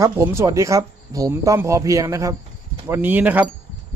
ครับผมสวัสดีครับ ผมต้อมพอเพียงนะครับ วันนี้นะครับ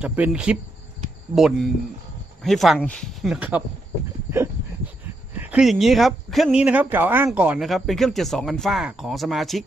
จะเป็นคลิปบ่นให้ฟังนะครับ คืออย่างนี้ครับ เครื่องนี้นะครับกล่าวอ้างก่อนนะครับ เป็นเครื่อง 72อันฟ้าของสมาชิก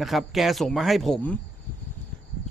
นะครับ แกส่งมาให้ผม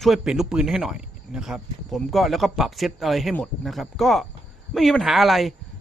ช่วยเปลี่ยนลูกปืนให้หน่อยนะครับ ผมก็แล้วก็ปรับเซตอะไรให้หมดนะครับ ก็ไม่มีปัญหาอะไร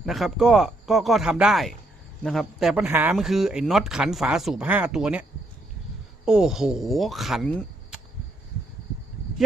นะครับ ก็ก็ก็ทำได้นะครับ แต่ปัญหามันคือไอ้น็อตขันฝาสูบห้าตัวเนี้ย โอ้โห ขัน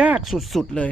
ยากสุดๆเลย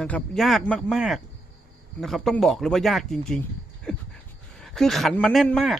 นะครับ ยากมากๆนะครับ ต้องบอกเลยว่ายากจริง ๆ คือขันมันแน่นมาก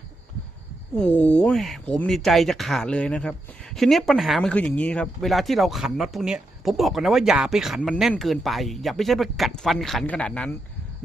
โอ้ยผมนี่ใจจะขาดเลยนะครับ ทีนี้ปัญหามันคืออย่างนี้ครับ เวลาที่เราขันน็อตพวกนี้ผมบอกก่อนนะว่าอย่าไปขันมันแน่นเกินไป อย่าไปใช้ไปกัดฟันขันขนาดนั้น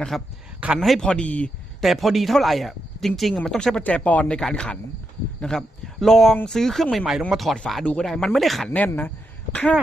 นะครับ ขันให้พอดี แต่พอดีเท่าไหร่อะ จริงๆมันต้องใช้ประแจปอนในการขันนะครับ ลองซื้อเครื่องใหม่ๆลองมาถอดฝาดูก็ได้ มันไม่ได้ขันแน่นนะถ้า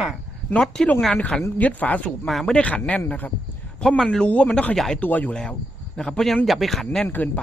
น็อตที่โรงงานขันยึดฝาสูบมาไม่ได้ขันแน่นนะครับ เพราะมันรู้ว่ามันต้องขยายตัวอยู่แล้วนะครับ เพราะฉะนั้นอย่าไปขันแน่นเกินไป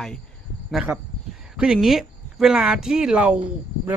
นะครับ คืออย่างนี้เวลาที่เรา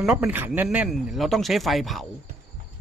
น็อตมันขันแน่น ๆเนี่ยเราต้องใช้ไฟเผา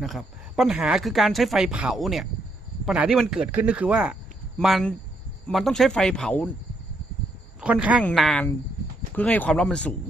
นะครับ ปัญหาคือการใช้ไฟเผาเนี่ย ปัญหาที่มันเกิดขึ้นก็คือว่ามันมันต้องใช้ไฟเผาค่อนข้างนานเพื่อให้ความร้อนมันสูง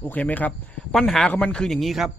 โอเคไหมครับ ปัญหาของมันคืออย่างนี้ครับ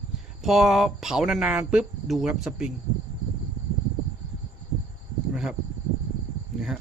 พอเผานานๆปุ๊บดูครับสปริงนะครับนี่ฮะ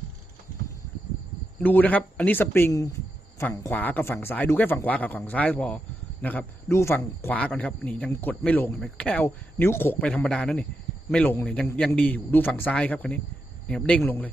ดูนะครับ อันนี้สปริงฝั่งขวากับฝั่งซ้ายดูแค่ฝั่งขวากับฝั่งซ้ายพอนะครับ ดูฝั่งขวาก่อนครับ นี่ยังกดไม่ลงเห็นไหมแค่เอานิ้วโขกไปธรรมดานั่นนี่ไม่ลงเลยยังยังดีอยู่ดูฝั่งซ้ายครับคันนี้นี่ครับเด้งลงเลย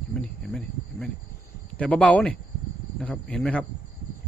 เห็นไหมนี่เห็นไหมนี่เห็นไหมนี่แต่เบาๆนี่นะครับ เห็นไหมครับ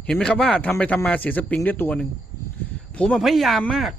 เห็นไหมครับว่าทำไปทำมาเสียสปริงได้ตัวหนึ่ง ผมพยายามมาก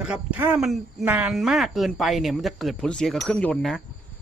นะครับ ถ้ามันนานมากเกินไปเนี่ย มันจะเกิดผลเสียกับเครื่องยนต์นะ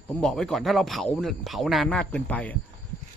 ผมบอกไว้ก่อนถ้าเราเผาเผานานมากเกินไป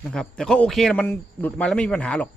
นะครับ แต่ก็โอเคนะมันหลุดมาแล้วไม่มีปัญหาหรอก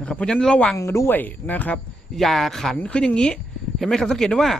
นะครับ เพราะฉะนั้นระวังด้วยนะครับ อย่าขันคืออย่างนี้ เห็นไหมครับสังเกตได้ว่า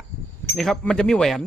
นี่ครับ มันจะมีแหวน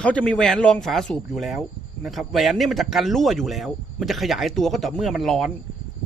เขาจะมีแหวนรองฝาสูบอยู่แล้วนะครับ แหวนนี่มันจะกันรั่วอยู่แล้ว มันจะขยายตัวก็ต่อเมื่อมันร้อน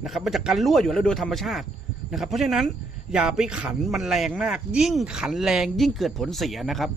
นะครับ มันจะกันรั่วอยู่แล้วโดยธรรมชาตินะครับ เพราะฉะนั้น อย่าไปขันมันแรงมาก ยิ่งขันแรงยิ่งเกิดผลเสียนะครับ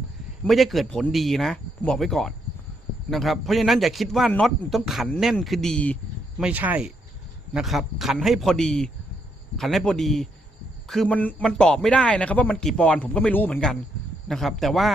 ไม่ได้เกิดผลดีนะ บอกไว้ก่อนนะครับ เพราะฉะนั้นอย่าคิดว่าน็อตต้องขันแน่นคือดีไม่ใช่นะครับ ขันให้พอดี ขันให้พอดี คือมันมันตอบไม่ได้นะครับ ว่ามันกี่ปอนผมก็ไม่รู้เหมือนกันนะครับ แต่ว่า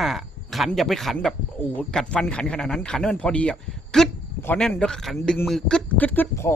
ขันอย่าไปขันแบบโอ้กัดฟันขันขนาดนั้น ขันให้มันพอดีอะกึดพอแน่นแล้วขันดึงมือกึดกึดกึดพอ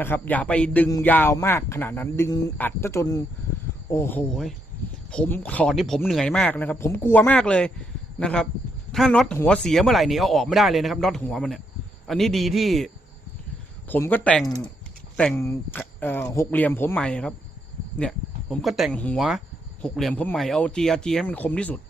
นะครับ อย่าไปดึงยาวมากขนาดนั้น ดึงอัดซะจน โอ้โหผมถอดนี่ผมเหนื่อยมากนะครับ ผมกลัวมากเลยนะครับ ถ้าน็อตหัวเสียเมื่อไหร่นี่เอาออกไม่ได้เลยนะครับน็อตหัวมันเนี่ย อันนี้ดีที่ ผมก็แต่งแต่งหกเหลี่ยมผมใหม่ครับ เนี่ย ผมก็แต่งหัวหกเหลี่ยมผมใหม่เอาจียเจีให้มันคมที่สุด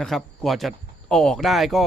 นะครับ กว่าจะออกได้ก็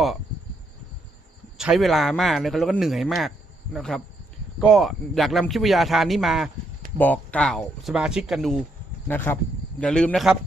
ใช้เวลามากเลยแล้วก็เหนื่อยมากนะครับ ก็อยากนำคลิปวิทยาทานนี้มาบอกกล่าวสมาชิกกันดู นะครับ อย่าลืมนะครับ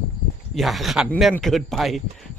อย่าขันแน่นเกินไป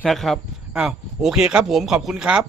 นะครับอ้าวโอเคครับผมขอบคุณครับ